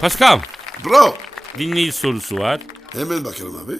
Pascal Bro. dinleyici sorusu var. Hemen bakalım abi.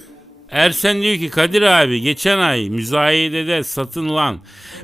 Ersen diyor ki Kadir abi geçen ay müzayedede satılan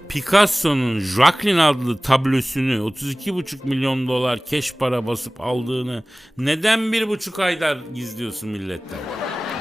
Picasso'nun Jacqueline adlı tablosunu 32,5 milyon dolar keş para basıp aldığını neden bir buçuk aydır gizliyorsun milletten?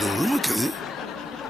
Doğru mu Kadir?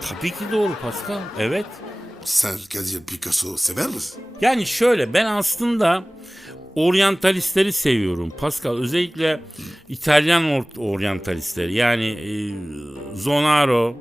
Tabii ki doğru Pascal. Evet. Sen Kadir Picasso sever misin? Yani şöyle ben aslında oryantalistleri seviyorum Pascal. Özellikle İtalyan or- oryantalistleri yani e, Zonaro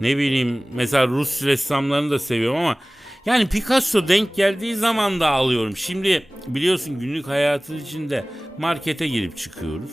ne bileyim mesela Rus ressamlarını da seviyorum ama yani Picasso denk geldiği zaman da alıyorum. Şimdi biliyorsun günlük hayatın içinde markete girip çıkıyoruz.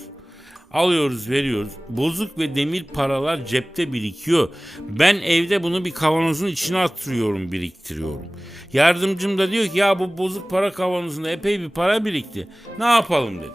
Alıyoruz veriyoruz. Bozuk ve demir paralar cepte birikiyor. Ben evde bunu bir kavanozun içine attırıyorum biriktiriyorum. Yardımcım da diyor ki ya bu bozuk para kavanozunda epey bir para birikti. Ne yapalım dedi.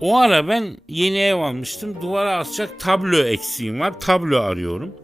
O ara ben yeni ev almıştım. Duvara asacak tablo eksiğim var. Tablo arıyorum.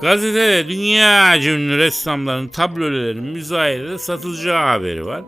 Gazetede dünya ünlü ressamların tabloların müzayedede satılacağı haberi var.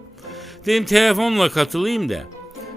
Dedim telefonla katılayım da.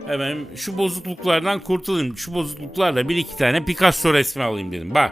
Efendim şu bozukluklardan kurtulayım. Şu bozukluklarla bir iki tane Picasso resmi alayım dedim. Bak.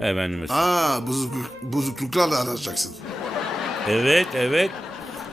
Efendim mesela. Aa bozukluk, bozukluklarla arayacaksın. Evet evet.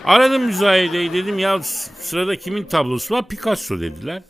Aradım müzayedeyi dedim ya sırada kimin tablosu var? Picasso dediler.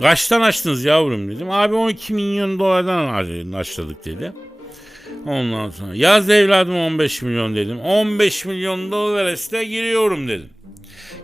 Kaçtan açtınız yavrum dedim. Abi 12 milyon dolardan açladık dedi. Ondan sonra yaz evladım 15 milyon dedim. 15 milyon dolar işte giriyorum dedim.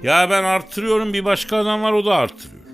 Ya ben artırıyorum bir başka adam var o da artırıyor.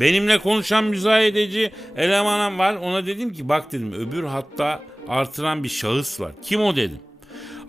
Benimle konuşan müzayedeci elemanım var. Ona dedim ki bak dedim öbür hatta artıran bir şahıs var. Kim o dedim.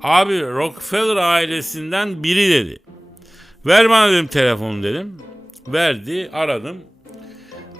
Abi Rockefeller ailesinden biri dedi. Ver bana dedim telefonu dedim. Verdi aradım.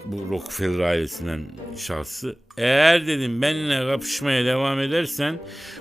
Bu Rockefeller ailesinden şahsı. Eğer dedim benimle kapışmaya devam edersen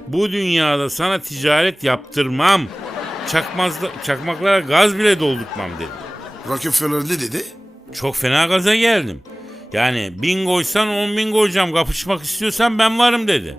bu dünyada sana ticaret yaptırmam. Çakmazda, çakmaklara gaz bile doldurtmam dedim. Rockefeller ne dedi? Çok fena gaza geldim. Yani bin koysan on bin koyacağım kapışmak istiyorsan ben varım dedi.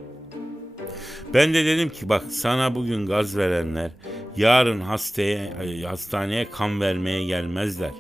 Ben de dedim ki bak sana bugün gaz verenler yarın hastaya, ay, hastaneye kan vermeye gelmezler.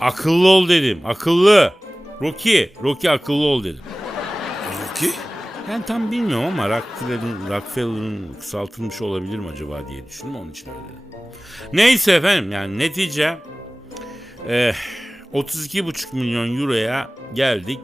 Akıllı ol dedim akıllı. Rocky, Rocky akıllı ol dedim. Ben tam bilmiyorum ama Rockefeller'ın, Rockefeller'ın kısaltılmış olabilir mi acaba diye düşündüm onun için öyle dedim. Neyse efendim yani netice eh, 32,5 milyon euroya geldik.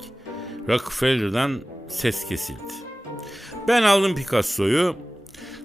Rockefeller'dan ses kesildi. Ben aldım Picasso'yu.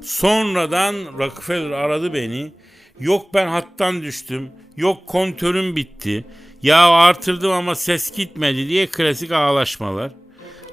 Sonradan Rockefeller aradı beni. Yok ben hattan düştüm. Yok kontörüm bitti. Ya artırdım ama ses gitmedi diye klasik ağlaşmalar.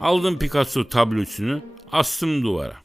Aldım Picasso tablosunu. Astım duvara.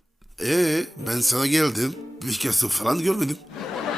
Ee ben sana geldim. Picasso falan görmedim.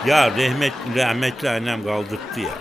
Ya rahmet, rahmetli annem kaldırttı ya.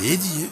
Ne diye?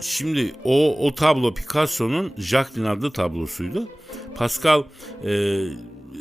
Şimdi o o tablo Picasso'nun Jacqueline adlı tablosuydu. Pascal e,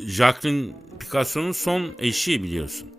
Jacqueline Picasso'nun son eşi biliyorsun.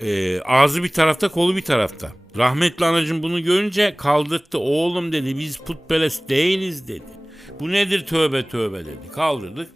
E, ağzı bir tarafta kolu bir tarafta. Rahmetli anacım bunu görünce kaldırttı. Oğlum dedi biz putperest değiliz dedi. Bu nedir tövbe tövbe dedi. Kaldırdık.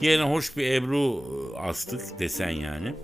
Yerine hoş bir ebru e, astık desen yani.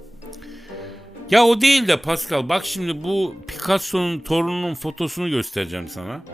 Ya o değil de Pascal bak şimdi bu Picasso'nun torununun fotosunu göstereceğim sana.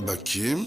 Bakayım.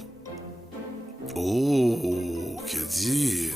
Oo Kadir.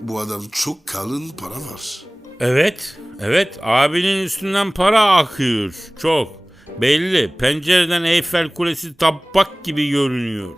Bu adam çok kalın para var. Evet, evet abinin üstünden para akıyor. Çok. Belli. Pencereden Eyfel Kulesi tabak gibi görünüyor.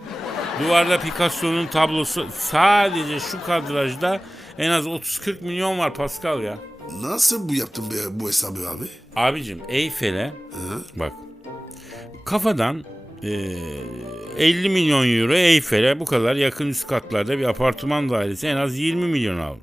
Duvarda Picasso'nun tablosu sadece şu kadrajda en az 30-40 milyon var Pascal ya. Nasıl bu yaptın be, bu hesabı abi? Abicim Eyfel'e bak kafadan eee, 50 milyon euro Eyfel'e bu kadar yakın üst katlarda bir apartman dairesi en az 20 milyon avro.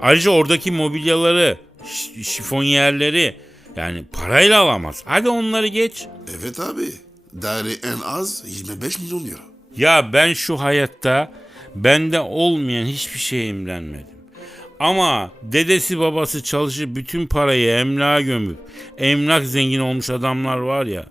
Ayrıca oradaki mobilyaları, şifonyerleri yani parayla alamaz. Hadi onları geç. Evet abi. Daire en az 25 milyon euro. Ya ben şu hayatta bende olmayan hiçbir şeye imrenmedim. Ama dedesi babası çalışıp bütün parayı emlağa gömüp emlak zengin olmuş adamlar var ya.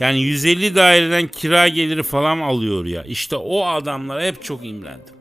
Yani 150 daireden kira geliri falan alıyor ya. İşte o adamlara hep çok imrendim.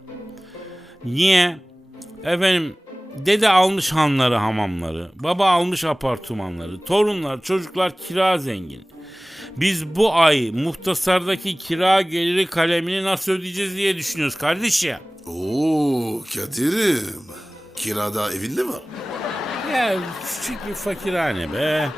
Niye? Efendim dede almış hanları hamamları. Baba almış apartmanları. Torunlar çocuklar kira zengin. Biz bu ay muhtasardaki kira geliri kalemini nasıl ödeyeceğiz diye düşünüyoruz kardeşim. Oo Kadir'im. Kirada evin mi var? Ya küçük bir fakirhane be.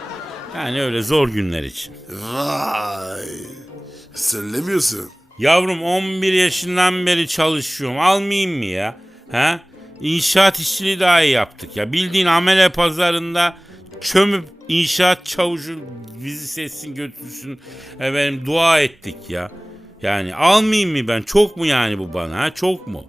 Yani öyle zor günler için. Vay. Söylemiyorsun. Yavrum 11 yaşından beri çalışıyorum. Almayayım mı ya? Ha? İnşaat işçiliği daha iyi yaptık ya. Bildiğin amele pazarında çömüp inşaat çavuşu bizi sessin götürsün. Efendim dua ettik ya. Yani almayayım mı ben? Çok mu yani bu bana? Ha? Çok mu?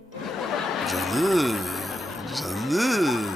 Canım. Canım.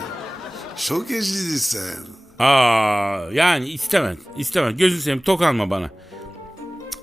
Çok eşliydin sen. Aa yani istemez. istemez. Gözün seveyim tokanma bana.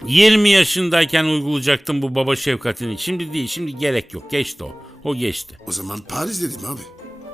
20 yaşındayken uygulayacaktım bu baba şefkatini. Şimdi değil. Şimdi gerek yok. Geçti o. O geçti. O zaman Paris dedim abi.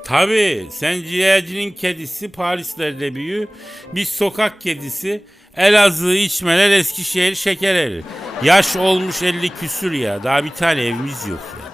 Tabii sen ciğercinin kedisi Parislerde büyü. Biz sokak kedisi Elazığ içmeler Eskişehir şeker erir. Yaş olmuş 50 küsür ya. Daha bir tane evimiz yok ya.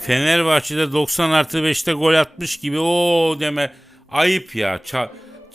Fenerbahçe'de 90 artı 5'te gol atmış gibi o deme ayıp ya. Ça-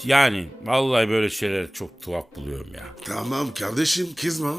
yani vallahi böyle şeyler çok tuhaf buluyorum ya. Tamam kardeşim kızma.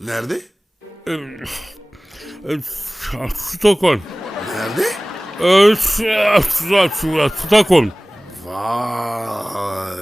Nerede? Stockholm. Nerede? Ee, Stockholm. Vay.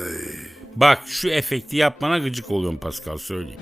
Bak şu efekti yapmana gıcık oluyorum Pascal söyleyeyim.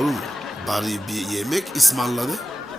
Oğlum bari bir yemek ısmarladı.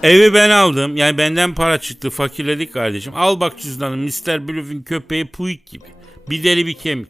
Evi ben aldım. Yani benden para çıktı. Fakirledik kardeşim. Al bak cüzdanım. Mr. Bluff'in köpeği Puig gibi. Bir deri bir kemik.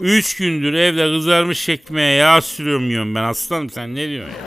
Üç gündür evde kızarmış ekmeğe yağ sürüyorum yiyorum ben. Aslanım sen ne diyorsun ya?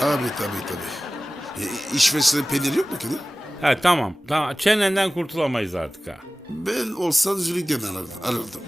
Tabii tabii tabii. E, İsveç'te peynir yok mu Kadir? Ha tamam. Tamam. Çenenden kurtulamayız artık ha. Ben olsan Zürih'ten alırdım. alırdım.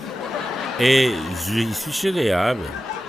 E Zürih İsviçre'de ya abi.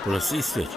Burası İsveç.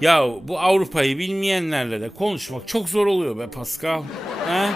Ya bu Avrupa'yı bilmeyenlerle de konuşmak çok zor oluyor be Pascal. Ha?